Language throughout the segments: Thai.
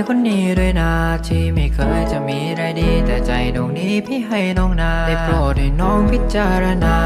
ายคนนี้ด้วยนะที่ไม่เคยจะมีอะไรดี แต่ใจดวงนี้พี่ให้น้องนาได้โปรดให้น้องพิจารณา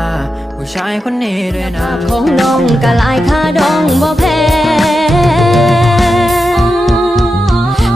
ผู้ชายคนนี้ด้วยนะของน้องกะลายค่าดองบ่แพง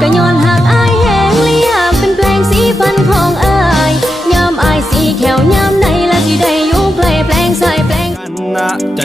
ก็ย้อนหัก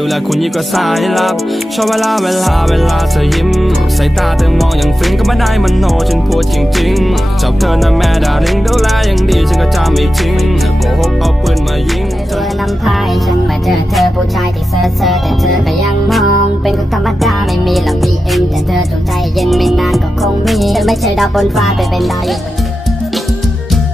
ดูแลคุณยิ่งกว่าสายลับ ชอบเวลาเวลาเวลาเธอยิ้มสายตาเธอมองอย่างฟินก็ไม่ได้มันโนฉันพูดจริงๆชอบเธอนะแม่ดาริงดูแลอย่างดีฉันก็จะไม่ทิ้งโกหกเอาปืนมายิงเธอนำพายฉันมาเจอเธอผู้ชายที่เซ่อเซ่อแต่เธอก็ยังมองเป็นคนธรรมดาไม่มีหลักพีเอ็มแต่เธอจงใจเย็นไม่นานก็คงมีเธอไม่ใช่ดาวบนฟ้าแต่เป็นดาวอยู่บน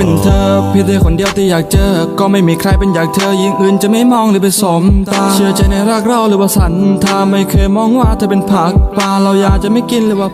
เป็นเธอเพียงแต่คนเดียวที่อยากเจอ ก็ไม่มีใครเป็นอยากเธอยิ่งอื่นจะไม่มองหรือไปสมตา เชื่อใจในรักเราหรือว่าสันทาไม่เคยมองว่าเธอเป็นผักปลาเราอยากจะไม่กินหรือว่า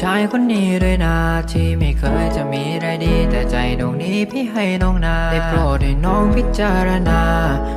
ชายคนนี้ด้วยนะที่ไม่เคยจะมีอะไรดี แต่ใจดวงนี้พี่ให้น้องนาได้โปรดให้น้องพิจารณา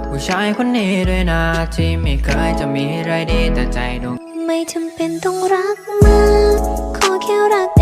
ผู้ชายคนนี้ด้วยนะที่ไม่เคยจะมีอะไรดี แต่ใจดวง ไม่จำเป็นต้องรักมากขอแค่รัก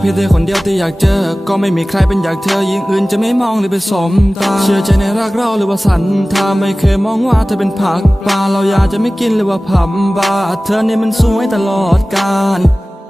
เพียงแต่คนเดียวที่อยากเจอ ก็ไม่มีใครเป็นอยากเธอ ยิ่งอื่นจะไม่มองหรือไปสมตา เชื่อใจในรักเราหรือว่าสันทาไม่เคยมองว่าเธอเป็นผักปลาเราอยากจะไม่กินหรือว่าผัมบาเธอนี่มันสวยตลอดกาล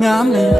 งามเลย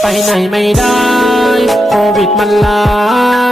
ไปไหนไม่ได้ โควิดมันลา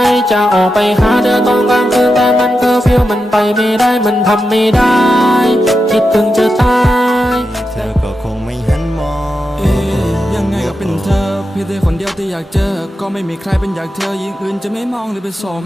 ยจะออกไปหาเธอตอนกลางคืนแต่มันเคอร์ฟิวมันไปไม่ได้มันทำไม่ได้ คิดถึงจะตาย เป็นเธอเพียงแต่คนเดียวที่อยากเจอ ก็ไม่มีใครเป็นอยากเธอยิ่งอื่นจะไม่มองหรือไปสม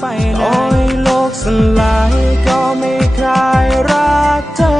ไปโอ้ยโลกสลายก็ไม่ใครรักเธอ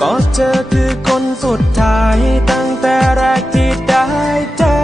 ก็เธอคือคนสุดท้ายตั้งแต่แรกที่ได้เจอ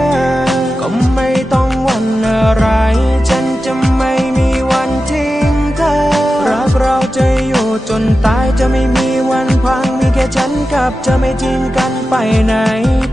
ก็ไม่ต้องหวันอะไร ฉันจะไม่มีวันทิ้งเธอ รักเราจะอยู่จนตายจะไม่มีวันพังมีแค่ฉันกับเธอไม่ทิ้งกันไปไหน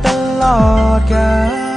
แต่ Lord God.